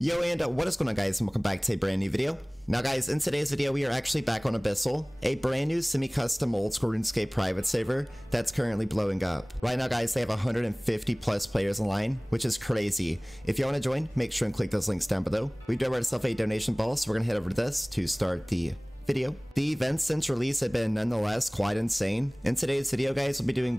Yo and uh, what is going on guys and welcome back to a brand new video. Now guys, in today's video we are actually back on Abyssal, a brand new semi-custom old school RuneScape private server that's currently blowing up. Right now guys, they have 150 plus players online, which is crazy. If you want to join, make sure and click those links down below. We do have ourselves a donation ball, so we're going to head over to this to start the video. The events since release have been nonetheless quite insane. In today's video guys, we'll be doing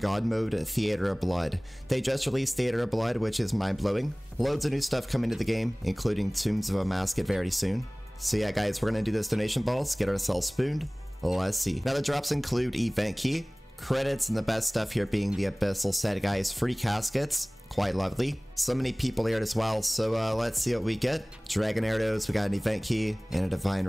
God Mode Theater of Blood. They just released Theater of Blood, which is mind-blowing. Loads of new stuff coming to the game, including Tombs of Amascut very soon. So yeah guys, we're gonna do this donation balls, get ourselves spooned. Let's see. Now the drops include Event Key, credits, and the best stuff here being the Abyssal set guys, free caskets, quite lovely. So many people here as well, so uh, let's see what we get. Dragon Arrows, we got an event key, and a Divine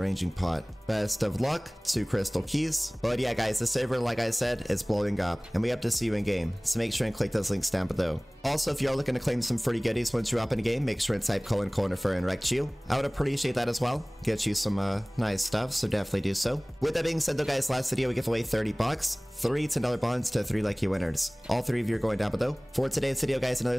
Ranging Pot. Best of luck, two crystal keys. But yeah guys, the server, like I said, is blowing up, and we have to see you in game, so make sure and click those links down below. Also, if you are looking to claim some free goodies once you hop in a game, make sure and type colon corner for and wreck you. I would appreciate that as well. Get you some uh, nice stuff, so definitely do so. With that being said though guys, last video we give away 30 bucks, three $10 bonds to three lucky winners. All three of you are going down below. For today's video guys, another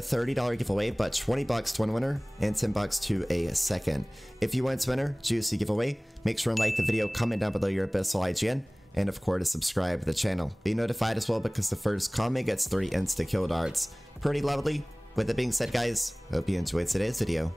$30 giveaway, but 20 bucks to one winner and 10 bucks to a second. If you want win winner, juicy giveaway, make sure and like the video, comment down below your Abyssal IGN, and of course subscribe to the channel. Be notified as well because the first comment gets 3 insta kill darts. Pretty lovely. With that being said guys, hope you enjoyed today's video.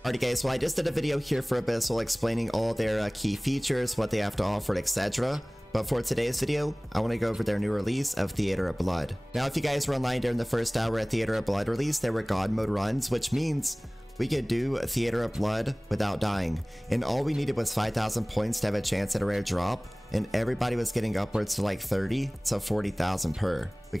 Alrighty guys, well I just did a video here for Abyssal explaining all their uh, key features, what they have to offer, etc. But for today's video, I want to go over their new release of Theater of Blood. Now if you guys were online during the first hour at Theater of Blood release, there were God mode runs, which means we could do Theater of Blood without dying. And all we needed was 5,000 points to have a chance at a rare drop, and everybody was getting upwards to like 30 to 40,000 per. We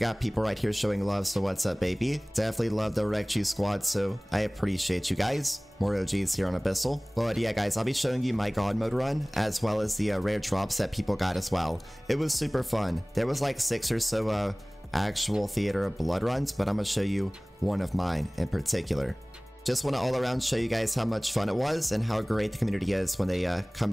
got people right here showing love, so what's up baby? Definitely love the Wreck squad, so I appreciate you guys more OGs here on Abyssal. But yeah, guys, I'll be showing you my God mode run, as well as the uh, rare drops that people got as well. It was super fun. There was like six or so uh, actual Theater of Blood runs, but I'm going to show you one of mine in particular. Just want to all around show you guys how much fun it was and how great the community is when they uh, come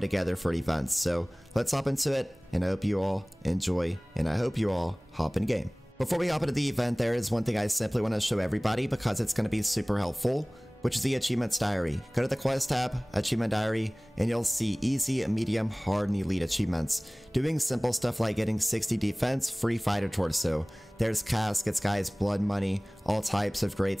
together for events. So let's hop into it, and I hope you all enjoy, and I hope you all hop in game. Before we hop into the event, there is one thing I simply want to show everybody because it's going to be super helpful which is the Achievements Diary. Go to the Quest tab, Achievement Diary, and you'll see easy, medium, hard, and elite achievements. Doing simple stuff like getting 60 defense, free fighter torso. There's caskets, guys, blood money, all types of great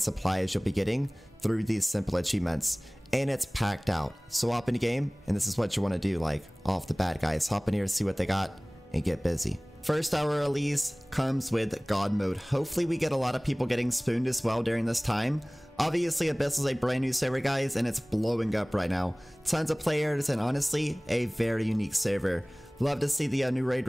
supplies you'll be getting through these simple achievements. And it's packed out. So hop in the game, and this is what you want to do, like, off the bat, guys. Hop in here, see what they got, and get busy. First hour release comes with God mode. Hopefully we get a lot of people getting spooned as well during this time. Obviously, Abyss is a brand new server, guys, and it's blowing up right now. Tons of players, and honestly, a very unique server. Love to see the uh, new raid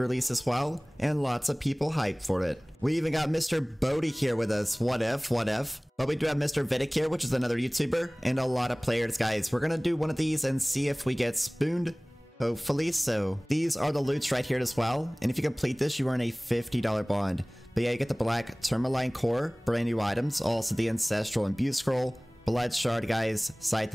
release as well, and lots of people hyped for it. We even got Mr. Bodhi here with us. What if, what if? But we do have Mr. Vidic here, which is another YouTuber, and a lot of players, guys. We're gonna do one of these and see if we get spooned. Hopefully so. These are the loots right here as well, and if you complete this, you earn a $50 bond. But yeah, you get the black Tourmaline Core, brand new items, also the Ancestral Imbue Scroll, Blood Shard guys, Scythe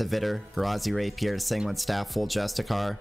of Vitur, Ghrazi Rapier, Sanguine Staff, Full Justicar,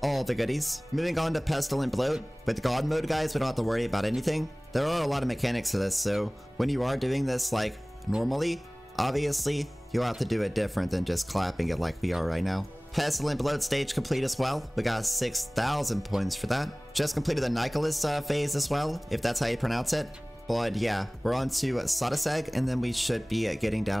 all the goodies. Moving on to Pestilent Bloat, with God mode guys, we don't have to worry about anything. There are a lot of mechanics to this, so when you are doing this like normally, obviously you'll have to do it different than just clapping it like we are right now. Pestilent Bloat stage complete as well. We got 6,000 points for that. Just completed the Nicholas uh, phase as well, if that's how you pronounce it. But yeah, we're on to Sotetseg, and then we should be getting down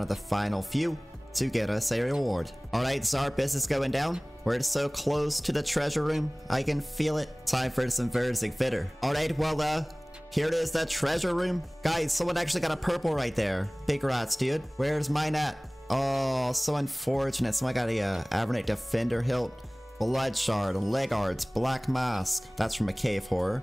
to the final few to get us a reward. Alright, Xarpus is going down. We're so close to the treasure room. I can feel it. Time for some Verzik Vitur. Alright, well, uh, here it is, the treasure room. Guys, someone actually got a purple right there. Big rats, dude. Where's mine at? Oh, so unfortunate. So I got a uh, Avernate Defender hilt. Blood Shard, Legards, Black Mask. That's from a cave horror.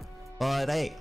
But hey,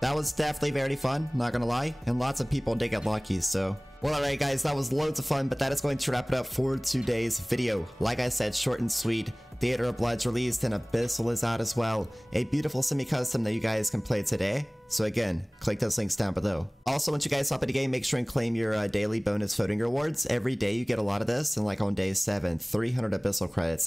that was definitely very fun, not gonna lie. And lots of people did get lucky, so well, alright guys, that was loads of fun, but that is going to wrap it up for today's video. Like I said, short and sweet. Theater of Blood's released and Abyssal is out as well. A beautiful semi-custom that you guys can play today. So again, click those links down below. Also, once you guys hop in the game, make sure and claim your uh, daily bonus voting rewards. Every day you get a lot of this, and like on day 7, 300 Abyssal credits.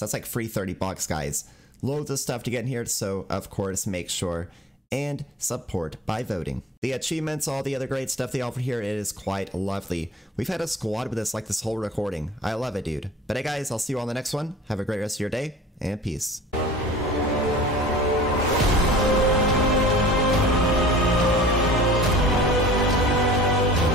That's like free 30 bucks, guys. Loads of stuff to get in here, so of course make sure and support by voting. The achievements, all the other great stuff they offer here, it is quite lovely. We've had a squad with us like this whole recording. I love it, dude. But hey guys, I'll see you on the next one. Have a great rest of your day, and peace.